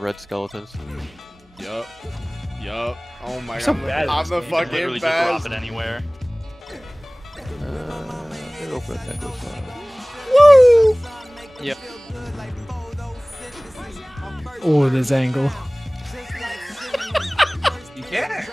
red skeletons. Yup. Yup. Oh my So god. bad I'm this the game. fucking Literally just drop best. it anywhere. Uh, maybe go for a necklace. Woo! Yep. Oh, this angle. You can.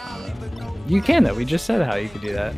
You can though. We just said how you could do that.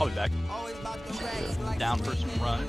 I'll be back. Down for some run.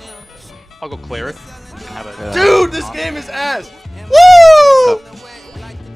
I'll go clear it. Have a Yeah. Dude, this game is ass. Woo! Oh.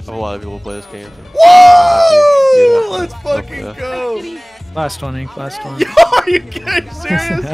A lot of people play this game. Woo! Yeah. Let's fucking Yeah. go. Last one, Ink. Last one. Yo, are you getting serious?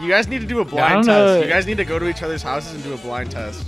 You guys need to do a blind don't test. know. You guys need to go to each other's houses and do a blind test.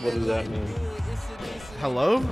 What does that mean? Hello?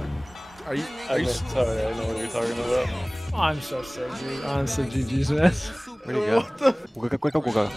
Are you? I Are you? sorry, I know what you're talking about. I'm so sick, dude. Honestly, GG's, man. Where'd he go? What the? Quick, quick, quick, quick.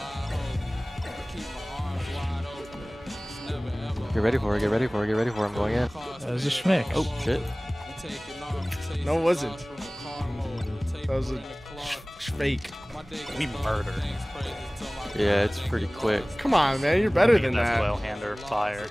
Get ready for it, get ready for it, get ready for it. I'm going in. That was a schmick. Oh, shit. No, it wasn't. That was a sh- fake. we murder. Yeah, it's pretty quick. Come on, man. You're better than that's that. well hander fire.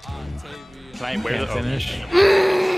Can I wear Can't the finish.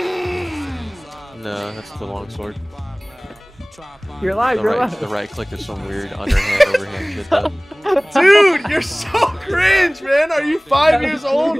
No, that's the long sword. You're alive. The You're right, alive. the right click is some weird underhand, overhand shit though. Dude, you're so cringe, man. Are you five years old?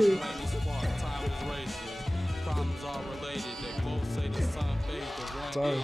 Sorry.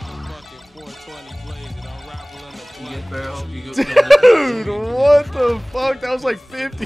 You get barrel. You. Dude, what the fuck? That was like 50.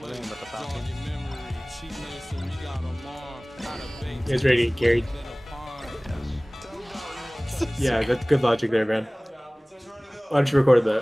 But the. You guys ready to get carried? Yeah, good, good logic there, man. Why don't you record that?